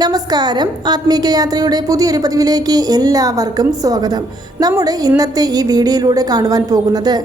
നമസ്കാരം. ആത്മീക യാത്രയുടെ പുതിയൊരു പതിവിലേക്ക് എല്ലാവർക്കും സ്വാഗതം. നമ്മുടെ ഇന്നത്തെ ഈ വീഡിയോയിലൂടെ കാണുവാൻ പോകുന്നത്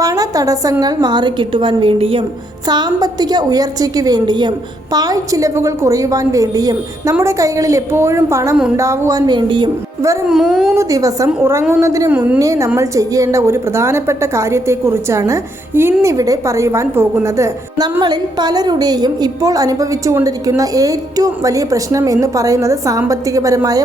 പണതടസ്സങ്ങൾ മാറിക്കിട്ടുവാൻ വേണ്ടിയും സാമ്പത്തിക ഉയർച്ചയ്ക്ക് വേണ്ടിയും പാഴ്ചിലവുകൾ കുറയുവാൻ വേണ്ടിയും നമ്മുടെ കൈകളിൽ എപ്പോഴും പണം ഉണ്ടാവുവാൻ വേണ്ടിയും വെറും മൂന്ന് ദിവസം ഉറങ്ങുന്നതിന് മുന്നേ നമ്മൾ ചെയ്യേണ്ട ഒരു പ്രധാനപ്പെട്ട കാര്യത്തെക്കുറിച്ചാണ് ഇന്നിവിടെ പറയുവാൻ പോകുന്നത്. നമ്മളിൽ പലരുടെയും ഇപ്പോൾ അനുഭവിച്ചുകൊണ്ടിരിക്കുന്ന ഏറ്റവും വലിയ പ്രശ്നം എന്ന് പറയുന്നത് സാമ്പത്തികപരമായ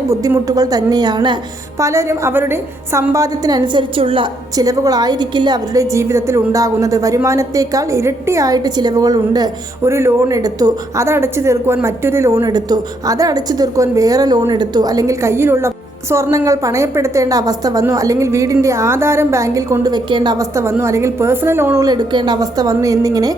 ബുദ്ധിമുട്ടുകൾ തന്നെയാണ്. പലരും അവരുടെ സമ്പാദ്യത്തിനനുസരിച്ചുള്ള ചിലവുകളായിരിക്കില്ല അവരുടെ ജീവിതത്തിൽ ഉണ്ടാകുന്നത്. വരുമാനത്തേക്കാൾ ഇരട്ടിയായിട്ട് ചിലവുകളുണ്ട്. ഒരു ലോൺ എടുത്തു. അതടച്ചു തീർക്കുവാൻ മറ്റൊരു ലോൺ എടുത്തു. അതടച്ചു തീർക്കുവാൻ വേറെ ലോൺ എടുത്തു. അല്ലെങ്കിൽ കയ്യിലുള്ള സ്വർണങ്ങൾ പണയപ്പെടുത്തേണ്ട അവസ്ഥ വന്നു അല്ലെങ്കിൽ വീടിന്റെ ആധാരം ബാങ്കിൽ കൊണ്ടുവെക്കേണ്ട അവസ്ഥ വന്നു അല്ലെങ്കിൽ പേഴ്സണൽ ലോണുകൾ എടുക്കേണ്ട അവസ്ഥ വന്നു എന്നിങ്ങനെ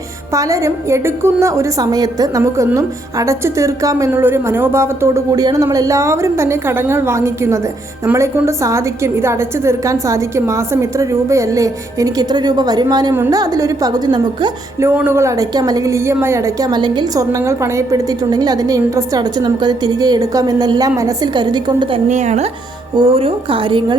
പലരും എടുക്കുന്ന ഒരു സമയത്ത് നമുക്കൊന്നും അടച്ചു തീർക്കാം എന്നുള്ളൊരു മനോഭാവത്തോടു കൂടിയാണ് നമ്മളെല്ലാവരും തന്നെ കടങ്ങൾ വാങ്ങിക്കുന്നത്. നമ്മളെ കൊണ്ട് സാധിക്കും ഇത് അടച്ചു തീർക്കാൻ സാധിക്കും മാസം ഇത്ര രൂപയല്ലേ എനിക്ക് ഇത്ര രൂപ വരുമാനമുണ്ട് അതിലൊരു പകുതി നമുക്ക് ലോണുകൾ അടയ്ക്കാം അല്ലെങ്കിൽ ഇ എം ഐ അടയ്ക്കാം അല്ലെങ്കിൽ സ്വർണങ്ങൾ പണയപ്പെടുത്തിയിട്ടുണ്ടെങ്കിൽ അതിന്റെ ഇൻട്രസ്റ്റ് അടച്ച് നമുക്കത് തിരികെ എടുക്കാം എന്നെല്ലാം മനസ്സിൽ കരുതിക്കൊണ്ട് തന്നെയാണ് ഓരോ കാര്യങ്ങൾ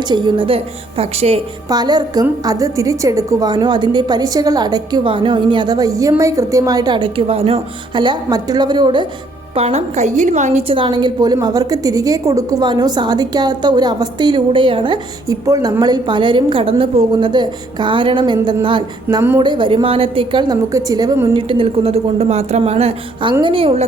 ചെയ്യുന്നത്. പക്ഷേ പലർക്കും അത് തിരിച്ചെടുക്കുവാനോ അതിന്റെ പലിശകൾ അടയ്ക്കുവാനോ ഇനി അഥവാ ഇ എം ഐ കൃത്യമായിട്ട് അടയ്ക്കുവാനോ അല്ല മറ്റുള്ളവരോട് പണം കയ്യിൽ വാങ്ങിച്ചതാണെങ്കിൽ പോലും അവർക്ക് തിരികെ കൊടുക്കുവാനോ സാധിക്കാത്ത ഒരു അവസ്ഥയിലൂടെയാണ് ഇപ്പോൾ നമ്മളിൽ പലരും കടന്നു പോകുന്നത്. കാരണം എന്തെന്നാൽ നമ്മുടെ വരുമാനത്തേക്കാൾ നമുക്ക് ചിലവ് മുന്നിട്ട് നിൽക്കുന്നത് കൊണ്ട് മാത്രമാണ്. അങ്ങനെയുള്ള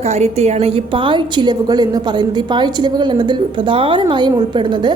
കാര്യത്തെയാണ് ഈ പാഴ് ചിലവുകൾ എന്ന് പറയുന്നത്. ഈ പാഴ് ചിലവുകൾ എന്നതിൽ പ്രധാനമായും ഉൾപ്പെടുന്നത്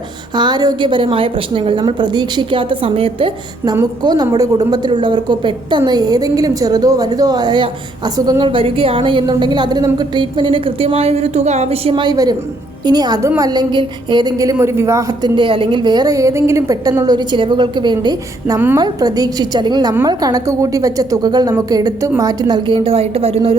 ആരോഗ്യപരമായ പ്രശ്നങ്ങൾ. നമ്മൾ പ്രതീക്ഷിക്കാത്ത സമയത്ത് നമുക്കോ നമ്മുടെ കുടുംബത്തിലുള്ളവർക്കോ പെട്ടെന്ന് ഏതെങ്കിലും ചെറുതോ വലുതോ ആയ അസുഖങ്ങൾ വരികയാണ് എന്നുണ്ടെങ്കിൽ അതിന് നമുക്ക് ട്രീറ്റ്മെന്റിന് കൃത്യമായ ഒരു തുക ആവശ്യമായി വരും. ഇനി അതും അല്ലെങ്കിൽ ഏതെങ്കിലും ഒരു വിവാഹത്തിന്റെ അല്ലെങ്കിൽ വേറെ ഏതെങ്കിലും പെട്ടെന്നുള്ള ഒരു ചിലവുകൾക്ക് വേണ്ടി നമ്മൾ പ്രതീക്ഷിച്ച അല്ലെങ്കിൽ നമ്മൾ കണക്ക് കൂട്ടി വെച്ച തുകകൾ നമുക്ക് എടുത്ത് മാറ്റി നൽകേണ്ടതായിട്ട് വരുന്ന ഒരു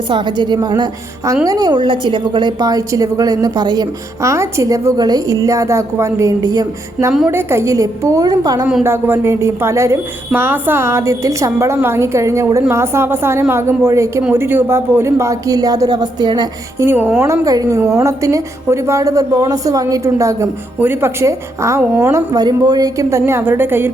സാഹചര്യമാണ്. അങ്ങനെയുള്ള ചിലവുകളെ പായ് ചിലവുകൾ എന്ന് പറയും. ആ ചിലവുകളെ ഇല്ലാതാക്കുവാൻ വേണ്ടിയും നമ്മുടെ കയ്യിൽ എപ്പോഴും പണം ഉണ്ടാകുവാൻ വേണ്ടിയും പലരും മാസ ആദ്യത്തിൽ ശമ്പളം വാങ്ങിക്കഴിഞ്ഞ ഉടൻ മാസാവസാനമാകുമ്പോഴേക്കും ഒരു രൂപ പോലും ബാക്കിയില്ലാത്തൊരവസ്ഥയാണ്. ഇനി ഓണം കഴിഞ്ഞു ഓണത്തിന് ഒരുപാട് പേർ ബോണസ് വാങ്ങിയിട്ടുണ്ടാകും. ഒരു പക്ഷേ ആ ഓണം വരുമ്പോഴേക്കും തന്നെ അവരുടെ കയ്യിൽ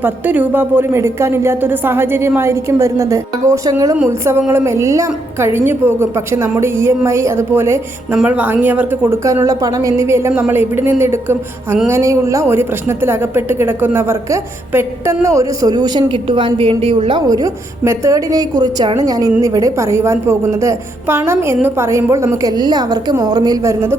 പത്ത് രൂപ പോലും എടുക്കാനില്ലാത്തൊരു സാഹചര്യമായിരിക്കും വരുന്നത്. ആഘോഷങ്ങളും ഉത്സവങ്ങളും എല്ലാം കഴിഞ്ഞു പോകും. പക്ഷെ നമ്മുടെ ഇ എം ഐ അതുപോലെ നമ്മൾ വാങ്ങിയവർക്ക് കൊടുക്കാനുള്ള പണം എന്നിവയെല്ലാം നമ്മൾ എവിടെ നിന്ന് എടുക്കും? അങ്ങനെയുള്ള ഒരു പ്രശ്നത്തിൽ അകപ്പെട്ട് കിടക്കുന്നവർക്ക് പെട്ടെന്ന് ഒരു സൊല്യൂഷൻ കിട്ടുവാൻ വേണ്ടിയുള്ള ഒരു മെത്തേഡിനെ കുറിച്ചാണ് ഞാൻ ഇന്നിവിടെ പറയുവാൻ പോകുന്നത്. പണം എന്ന് പറയുമ്പോൾ നമുക്ക് എല്ലാവർക്കും ഓർമ്മയിൽ വരുന്നത്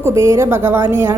കുബേര ഭഗവാനെയാണ്.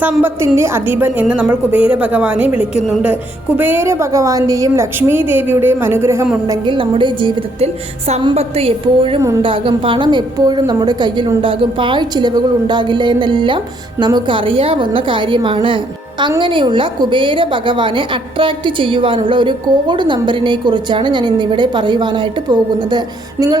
സമ്പത്തിന്റെ അധിപൻ എന്ന് നമ്മൾ കുബേര ഭഗവാനെ വിളിക്കുന്നുണ്ട്. കുബേര ഭഗവാന്റെയും ലക്ഷ്മി ദേവിയുടെയും അനുഗ്രഹം ഉണ്ടെങ്കിൽ നമ്മുടെ ജീവിതത്തിൽ സമ്പത്ത് എപ്പോഴും ഉണ്ടാകും. പണം എപ്പോഴും നമ്മുടെ കയ്യിൽ ഉണ്ടാകും. പാഴ് ചിലവുകൾ ഉണ്ടാകില്ല എന്നെല്ലാം നമുക്കറിയാവുന്ന കാര്യമാണ്. അങ്ങനെയുള്ള കുബേര ഭഗവാനെ അട്രാക്റ്റ് ചെയ്യുവാനുള്ള ഒരു കോഡ് നമ്പറിനെ കുറിച്ചാണ് ഞാൻ ഇന്നിവിടെ പറയുവാനായിട്ട് പോകുന്നത്. നിങ്ങൾ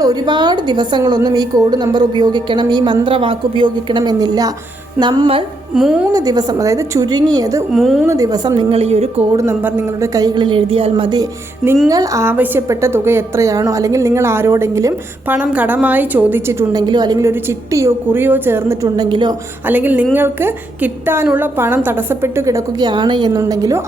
ഒരുപാട് ദിവസങ്ങളൊന്നും ഈ കോഡ് നമ്പർ ഉപയോഗിക്കണം ഈ മന്ത്രവാക്ക് ഉപയോഗിക്കണം എന്നില്ല. നമ്മൾ മൂന്ന് ദിവസം അതായത് ചുരുങ്ങിയത് മൂന്ന് ദിവസം നിങ്ങൾ ഈ ഒരു കോഡ് നമ്പർ നിങ്ങളുടെ കൈകളിൽ എഴുതിയാൽ മതി. നിങ്ങൾ ആവശ്യപ്പെട്ട തുക എത്രയാണോ അല്ലെങ്കിൽ നിങ്ങൾ ആരോടെങ്കിലും പണം കടമായി ചോദിച്ചിട്ടുണ്ടെങ്കിലോ അല്ലെങ്കിൽ ഒരു ചിട്ടിയോ കുറിയോ ചേർന്നിട്ടുണ്ടെങ്കിലോ അല്ലെങ്കിൽ നിങ്ങൾക്ക് കിട്ടാനുള്ള പണം തടസ്സപ്പെട്ടു കിടക്കുകയാണ് എന്നുണ്ടെങ്കിലോ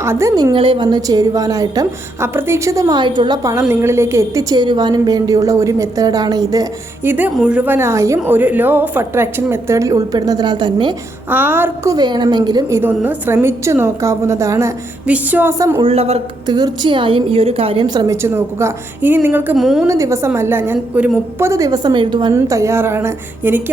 അത് നിങ്ങളെ വന്ന് ചേരുവാനായിട്ടും അപ്രതീക്ഷിതമായിട്ടുള്ള പണം നിങ്ങളിലേക്ക് എത്തിച്ചേരുവാനും വേണ്ടിയുള്ള ഒരു മെത്തേഡാണ് ഇത്. ഇത് മുഴുവനായും ഒരു ലോ ഓഫ് അട്രാക്ഷൻ മെത്തേഡിൽ ഉൾപ്പെടുന്നതിനാൽ തന്നെ ആർക്കു വേണമെങ്കിലും ഇതൊന്ന് ശ്രമിച്ചു നോക്കാവുന്നതാണ്. വിശ്വാസം ഉള്ളവർ തീർച്ചയായും ഈ ഒരു കാര്യം ശ്രമിച്ചു നോക്കുക. ഇനി നിങ്ങൾക്ക് മൂന്ന് ദിവസമല്ല ഞാൻ ഒരു മുപ്പത് ദിവസം എഴുതുവാനും തയ്യാറാണ്. എനിക്ക്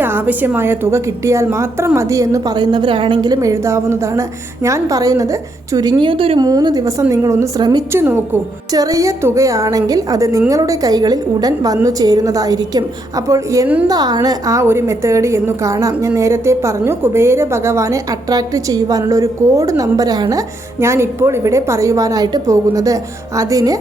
ആവശ്യമായ തുക കിട്ടിയാൽ മാത്രം മതി എന്ന് പറയുന്നവരാണെങ്കിലും എഴുതാവുന്നതാണ്. ഞാൻ പറയുന്നത് ചുരുങ്ങിയതൊരു മൂന്ന് ദിവസം നിങ്ങളൊന്ന് ശ്രമിച്ചു നോക്കൂ. ചെറിയ തുകയാണെങ്കിൽ അത് നിങ്ങളുടെ കൈകളിൽ ഉടൻ വന്നു ചേരുന്നതായിരിക്കും. അപ്പോൾ എന്താണ് ആ ഒരു മെത്തേഡ് എന്ന് കാണാം. ഞാൻ നേരത്തെ പറഞ്ഞു കുബേര ഭഗവാനെ അട്രാക്റ്റ് ചെയ്യുവാനുള്ള ഒരു കോഡ് നമ്പറാണ് ഞാൻ ഇപ്പോൾ ഇവിടെ പറയുവാനായിട്ട് പോകുന്നത്. അതിന്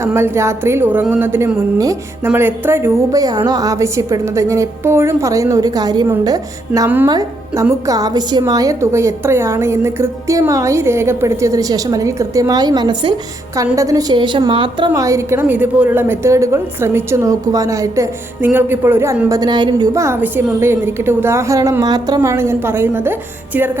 നമ്മൾ രാത്രിയിൽ ഉറങ്ങുന്നതിന് മുന്നേ നമ്മൾ എത്ര രൂപയാണോ ആവശ്യപ്പെടുന്നത്? ഞാൻ എപ്പോഴും പറയുന്ന ഒരു കാര്യമുണ്ട്. നമ്മൾ നമുക്ക് ആവശ്യമായ തുക എത്രയാണ് എന്ന് കൃത്യമായി രേഖപ്പെടുത്തിയതിനു ശേഷം അല്ലെങ്കിൽ കൃത്യമായി മനസ്സിൽ കണ്ടതിനു ശേഷം മാത്രമായിരിക്കണം ഇതുപോലുള്ള മെത്തേഡുകൾ ശ്രമിച്ചു നോക്കുവാനായിട്ട്. നിങ്ങൾക്കിപ്പോൾ ഒരു അൻപതിനായിരം രൂപ ആവശ്യമുണ്ട് എന്നിരിക്കട്ടെ. ഉദാഹരണം മാത്രമാണ് ഞാൻ പറയുന്നത്. ചിലർക്ക്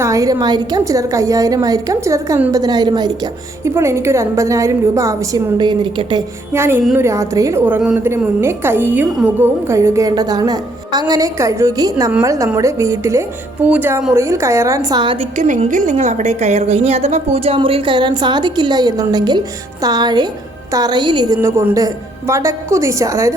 ആയിരം ആയിരിക്കാം ചിലർക്ക് അയ്യായിരം ആയിരിക്കാം ചിലർക്ക് അൻപതിനായിരം ആയിരിക്കാം ഇപ്പോൾ എനിക്കൊരു അൻപതിനായിരം രൂപ ആവശ്യമുണ്ട് എന്നിരിക്കട്ടെ. ഞാൻ ഇന്നു രാത്രിയിൽ ഉറങ്ങുന്നതിന് മുന്നേ കൈയും മുഖവും കഴുകേണ്ടതാണ്. അങ്ങനെ കഴുകി നമ്മൾ നമ്മുടെ വീട്ടിലെ പൂജാമുറിയിൽ കയറാൻ സാധിക്കുമെങ്കിൽ നിങ്ങൾ അവിടെ കയറുക. ഇനി അഥവാ പൂജാമുറിയിൽ കയറാൻ സാധിക്കില്ല എന്നുണ്ടെങ്കിൽ താഴെ തറയിൽ ഇരുന്നു കൊണ്ട് വടക്കുദിശ അതായത്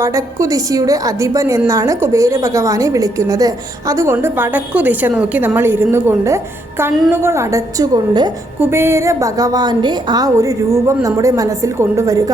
വടക്കുദിശയുടെ അധിപൻ എന്നാണ് കുബേര ഭഗവാനെ വിളിക്കുന്നത്. അതുകൊണ്ട് വടക്കുദിശ നോക്കി നമ്മൾ ഇരുന്നു കൊണ്ട് കണ്ണുകൾ അടച്ചുകൊണ്ട് കുബേര ഭഗവാന്റെ ആ ഒരു രൂപം നമ്മുടെ മനസ്സിൽ കൊണ്ടുവരിക.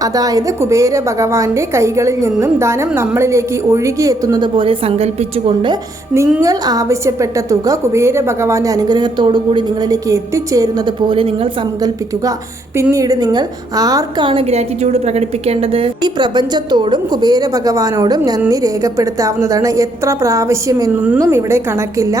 അതായത് കുബേര ഭഗവാന്റെ കൈകളിൽ നിന്നും ധനം നമ്മളിലേക്ക് ഒഴുകിയെത്തുന്നത് പോലെ സങ്കല്പിച്ചുകൊണ്ട് നിങ്ങൾ ആവശ്യപ്പെട്ട തുക കുബേര ഭഗവാന്റെ അനുഗ്രഹത്തോടുകൂടി നിങ്ങളിലേക്ക് എത്തിച്ചേരുന്നത് പോലെ നിങ്ങൾ സങ്കല്പിക്കുക പിന്നീട് നിങ്ങൾ ആർക്കാണ് ഗ്രാറ്റിറ്റ്യൂഡ് പ്രകടിപ്പിക്കേണ്ടത്? ഈ പ്രപഞ്ചത്തോടും കുബേര ഭഗവാനോടും നന്ദി രേഖപ്പെടുത്താവുന്നതാണ്. എത്ര പ്രാവശ്യം എന്നൊന്നും ഇവിടെ കണക്കില്ല.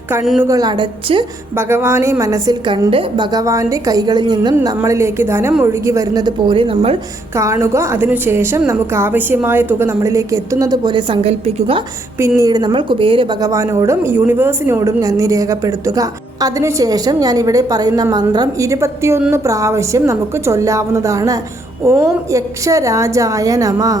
കണ്ണുകൾ അടച്ച് ഭഗവാനെ മനസ്സിൽ കണ്ട് ഭഗവാന്റെ കൈകളിൽ നിന്നും നമ്മളിലേക്ക് ധനം ഒഴുകി വരുന്നത് പോലെ നമ്മൾ കാണുക. അതിനുശേഷം നമുക്ക് ആവശ്യമായ തുക നമ്മളിലേക്ക് എത്തുന്നത് പോലെ സങ്കല്പിക്കുക പിന്നീട് നമ്മൾ കുബേര ഭഗവാനോടും യൂണിവേഴ്സിനോടും നന്ദി രേഖപ്പെടുത്തുക. അതിനുശേഷം ഞാൻ ഇവിടെ പറയുന്ന മന്ത്രം ഇരുപത്തിയൊന്ന് പ്രാവശ്യം നമുക്ക് ചൊല്ലാവുന്നതാണ്. ഓം യക്ഷരാജായ നമ.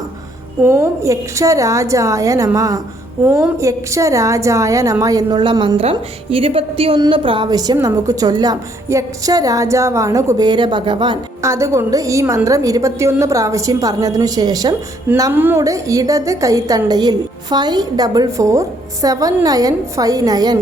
ഓം യക്ഷരാജായ നമ. ഓം യക്ഷരാജായ നമ എന്നുള്ള മന്ത്രം ഇരുപത്തിയൊന്ന് പ്രാവശ്യം നമുക്ക് ചൊല്ലാം. യക്ഷരാജാവാണ് കുബേര ഭഗവാൻ. അതുകൊണ്ട് ഈ മന്ത്രം ഇരുപത്തിയൊന്ന് പ്രാവശ്യം പറഞ്ഞതിനു ശേഷം നമ്മുടെ ഇടത് കൈത്തണ്ടയിൽ five double four seven nine five nine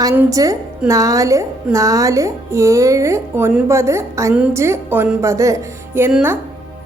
അഞ്ച് നാല് നാല് ഏഴ് ഒൻപത് അഞ്ച് ഒൻപത് എന്ന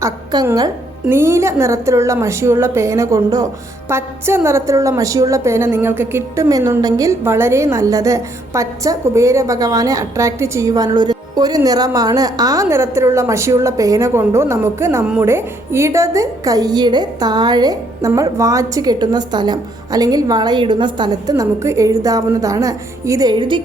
അക്കങ്ങൾ നീല നിറത്തിലുള്ള മഷിയുള്ള പേന കൊണ്ടോ പച്ച നിറത്തിലുള്ള മഷിയുള്ള പേന നിങ്ങൾക്ക് കിട്ടുമെന്നുണ്ടെങ്കിൽ വളരെ നല്ലത്. പച്ച കുബേര ഭഗവാനെ അട്രാക്റ്റ് ചെയ്യുവാനുള്ള ഒരു ഒരു നിറമാണ്. ആ നിറത്തിലുള്ള മഷിയുള്ള പേന കൊണ്ടോ നമുക്ക് നമ്മുടെ ഇടത് കൈയുടെ താഴെ നമ്മൾ വാച്ച് കെട്ടുന്ന സ്ഥലം അല്ലെങ്കിൽ വളയിടുന്ന സ്ഥലത്ത് നമുക്ക് എഴുതാവുന്നതാണ്. ഇത് എഴുതി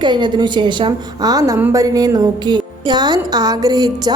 കഴിഞ്ഞതിനു ശേഷം ആ നമ്പറിനെ നോക്കി. ഞാൻ ആഗ്രഹിച്ച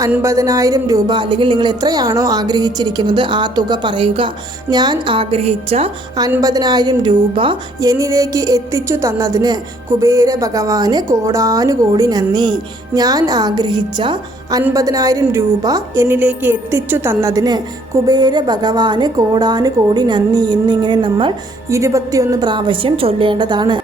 അൻപതിനായിരം രൂപ അല്ലെങ്കിൽ നിങ്ങൾ എത്രയാണോ ആഗ്രഹിച്ചിരിക്കുന്നത് ആ തുക പറയുക. ഞാൻ ആഗ്രഹിച്ച അൻപതിനായിരം രൂപ എന്നിലേക്ക് എത്തിച്ചു തന്നതിന് കുബേര ഭഗവാന് കോടാനുകോടി നന്ദി. ഞാൻ ആഗ്രഹിച്ച അൻപതിനായിരം രൂപ എന്നിലേക്ക് എത്തിച്ചു തന്നതിന് കുബേര ഭഗവാന് കോടാനുകോടി നന്ദി എന്നിങ്ങനെ നമ്മൾ ഇരുപത്തിയൊന്ന് പ്രാവശ്യം ചൊല്ലേണ്ടതാണ്.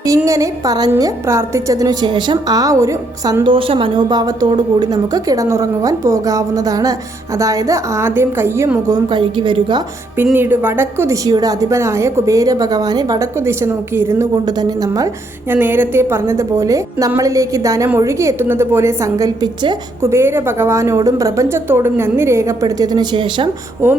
ഇങ്ങനെ പറഞ്ഞ് പ്രാർത്ഥിച്ചതിനു ശേഷം ആ ഒരു സന്തോഷ മനോഭാവത്തോടു കൂടി നമുക്ക് കിടന്നുറങ്ങുവാൻ പോകാവുന്നതാണ്. അതായത് ആദ്യം കയ്യും മുഖവും കഴുകി വരിക പിന്നീട് വടക്കു ദിശയുടെ അധിപനായ കുബേര ഭഗവാനെ വടക്കു ദിശ നോക്കി ഇരുന്നു കൊണ്ട് തന്നെ നമ്മൾ ഞാൻ നേരത്തെ പറഞ്ഞതുപോലെ നമ്മളിലേക്ക് ധനം ഒഴുകി എത്തുന്നത് പോലെ സങ്കല്പിച്ച് കുബേര ഭഗവാനോടും പ്രപഞ്ചത്തോടും നന്ദി രേഖപ്പെടുത്തിയതിനു ശേഷം ഓം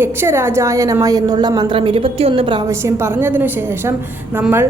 യക്ഷരാജായനമ എന്നുള്ള മന്ത്രം ഇരുപത്തിയൊന്ന് പ്രാവശ്യം പറഞ്ഞതിനു ശേഷം നമ്മൾ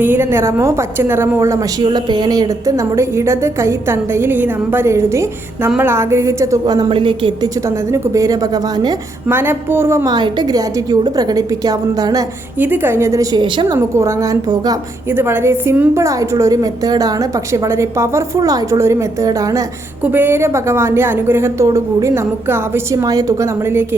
നീല നിറമോ പച്ച നിറമോ ഉള്ള മഷിയുള്ള പേനയെടുത്ത് നമ്മുടെ ഇടത് കൈത്തണ്ടയിൽ ഈ നമ്പർ എഴുതി നമ്മൾ ആഗ്രഹിച്ച തുക നമ്മളിലേക്ക് എത്തിച്ചു തന്നതിന് കുബേര ഭഗവാന് മനഃപൂർവമായിട്ട് ഗ്രാറ്റിറ്റ്യൂഡ് പ്രകടിപ്പിക്കാവുന്നതാണ്. ഇത് കഴിഞ്ഞതിന് ശേഷം നമുക്ക് ഉറങ്ങാൻ പോകാം. ഇത് വളരെ സിമ്പിൾ ആയിട്ടുള്ള ഒരു മെത്തേഡാണ് പക്ഷേ വളരെ പവർഫുൾ ആയിട്ടുള്ള ഒരു മെത്തേഡാണ് കുബേര ഭഗവാന്റെ അനുഗ്രഹത്തോടു കൂടി നമുക്ക് ആവശ്യമായ തുക നമ്മളിലേക്ക്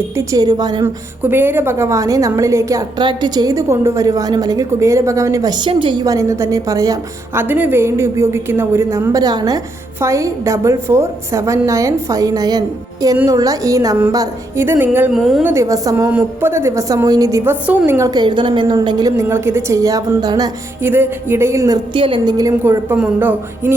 എത്തിച്ചേരുവാനും കുബേര ഭഗവാനെ നമ്മളിലേക്ക് അട്രാക്റ്റ് ചെയ്തു കൊണ്ടുവരുവാനും അല്ലെങ്കിൽ കുബേര ഭഗവാനെ വശ്യം ചെയ്യുവാൻ എന്ന് തന്നെ പറയാം. അതിനു വേണ്ടി ഉപയോഗിക്കുന്ന ഒരു നമ്പറാണ് five double four seven nine five nine എന്നുള്ള ഈ നമ്പർ. ഇത് നിങ്ങൾ മൂന്ന് ദിവസമോ മുപ്പത് ദിവസമോ ഇനി ദിവസവും നിങ്ങൾക്ക് എഴുതണമെന്നുണ്ടെങ്കിലും നിങ്ങൾക്കിത് ചെയ്യാവുന്നതാണ്. ഇത് ഇടയിൽ നിർത്തിയാൽ എന്തെങ്കിലും കുഴപ്പമുണ്ടോ? ഇനി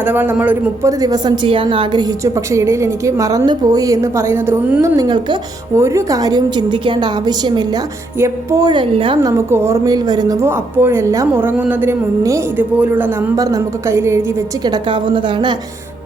അഥവാ നമ്മൾ ഒരു മുപ്പത് ദിവസം ചെയ്യാൻ ആഗ്രഹിച്ചു പക്ഷേ ഇടയിൽ എനിക്ക് മറന്നുപോയി എന്ന് പറയുന്നതിലൊന്നും നിങ്ങൾക്ക് ഒരു കാര്യവും ചിന്തിക്കേണ്ട ആവശ്യമില്ല. എപ്പോഴെല്ലാം നമുക്ക് ഓർമ്മയിൽ വരുന്നുവോ അപ്പോഴെല്ലാം ഉറങ്ങുന്നതിന് മുന്നേ ഇതുപോലുള്ള നമ്പർ നമുക്ക് കയ്യിൽ എഴുതി വെച്ച് കിടക്കാവുന്നതാണ്.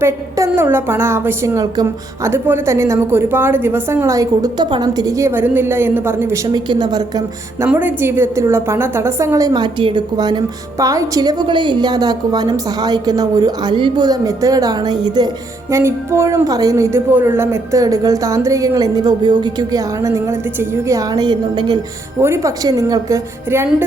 പെട്ടെന്നുള്ള പണ ആവശ്യങ്ങൾക്കും അതുപോലെ തന്നെ നമുക്ക് ഒരുപാട് ദിവസങ്ങളായി കൊടുത്ത പണം തിരികെ വരുന്നില്ല എന്ന് പറഞ്ഞ് വിഷമിക്കുന്നവർക്കും നമ്മുടെ ജീവിതത്തിലുള്ള പണ തടസ്സങ്ങളെ മാറ്റിയെടുക്കുവാനും പാഴ് ചിലവുകളെ ഇല്ലാതാക്കുവാനും സഹായിക്കുന്ന ഒരു അത്ഭുത മെത്തേഡാണ് ഇത്. ഞാൻ ഇപ്പോഴും പറയുന്നു ഇതുപോലുള്ള മെത്തേഡുകൾ താന്ത്രികങ്ങൾ എന്നിവ ഉപയോഗിക്കുകയാണ് നിങ്ങളിത് ചെയ്യുകയാണ് എന്നുണ്ടെങ്കിൽ ഒരു പക്ഷേ നിങ്ങൾക്ക് രണ്ട്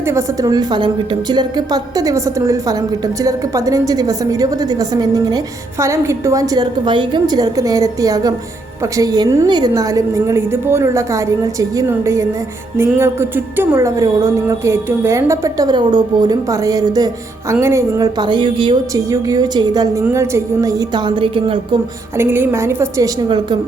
ദിവസത്തിനുള്ളിൽ ഫലം കിട്ടും. ചിലർക്ക് പത്ത് ദിവസത്തിനുള്ളിൽ ഫലം കിട്ടും. ചിലർക്ക് പതിനഞ്ച് ദിവസം ഇരുപത് ദിവസം എന്നിങ്ങനെ ഫലം കിട്ടുവാൻ ചിലർക്ക് വൈകും ചിലർക്ക് നേരത്തെയാകും. പക്ഷേ എന്നിരുന്നാലും നിങ്ങൾ ഇതുപോലുള്ള കാര്യങ്ങൾ ചെയ്യുന്നുണ്ട് എന്ന് നിങ്ങൾക്ക് ചുറ്റുമുള്ളവരോടോ നിങ്ങൾക്ക് ഏറ്റവും വേണ്ടപ്പെട്ടവരോടോ പോലും പറയരുത്. അങ്ങനെ നിങ്ങൾ പറയുകയോ ചെയ്യുകയോ ചെയ്താൽ നിങ്ങൾ ചെയ്യുന്ന ഈ താന്ത്രികങ്ങൾക്കും അല്ലെങ്കിൽ ഈ മാനിഫെസ്റ്റേഷനുകൾക്കും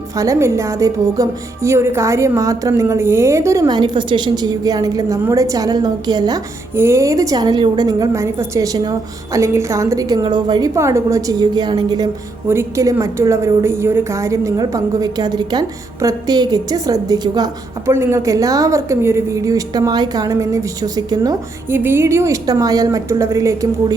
ഫലമില്ലാതെ പോകും. ഈ ഒരു കാര്യം മാത്രം നിങ്ങൾ ഏതൊരു മാനിഫെസ്റ്റേഷൻ ചെയ്യുകയാണെങ്കിലും നമ്മുടെ ചാനൽ നോക്കിയല്ല ഏത് ചാനലിലൂടെ നിങ്ങൾ മാനിഫെസ്റ്റേഷനോ അല്ലെങ്കിൽ താന്ത്രികങ്ങളോ വഴിപാടുകളോ ചെയ്യുകയാണെങ്കിലും ഒരിക്കലും മറ്റുള്ളവരോട് ഈ ഒരു കാര്യം നിങ്ങൾ പങ്കുവെക്കാതിരിക്കാൻ പ്രത്യേകിച്ച് ശ്രദ്ധിക്കുക. അപ്പോൾ നിങ്ങൾക്ക് എല്ലാവർക്കും ഈ ഒരു വീഡിയോ ഇഷ്ടമായി കാണുമെന്ന് വിശ്വസിക്കുന്നു. ഈ വീഡിയോ ഇഷ്ടമായാൽ മറ്റുള്ളവരിലേക്കും കൂടി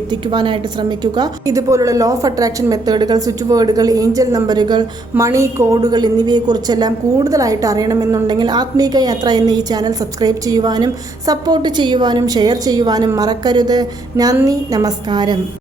എത്തിക്കുവാനായിട്ട് ശ്രമിക്കുക. ഇതുപോലുള്ള ലോ ഓഫ് അട്രാക്ഷൻ മെത്തേഡുകൾ സ്വിച്ച് വേർഡുകൾ ഏഞ്ചൽ നമ്പറുകൾ മണി കോഡുകൾ എന്നിവയെക്കുറിച്ചെല്ലാം കൂടുതലായിട്ട് അറിയണമെന്നുണ്ടെങ്കിൽ ആത്മീക യാത്ര എന്ന ഈ ചാനൽ സബ്സ്ക്രൈബ് ചെയ്യുവാനും സപ്പോർട്ട് ചെയ്യുവാനും ഷെയർ ചെയ്യുവാനും മറക്കരുത്. നന്ദി നമസ്കാരം.